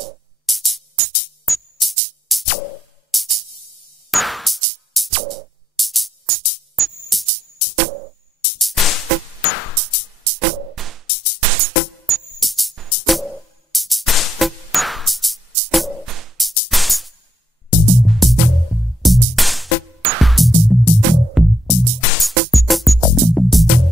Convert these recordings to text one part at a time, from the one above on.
you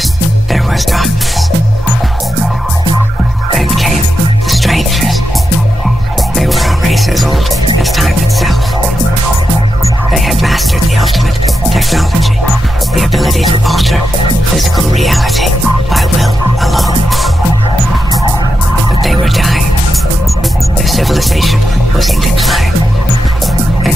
technology, was ability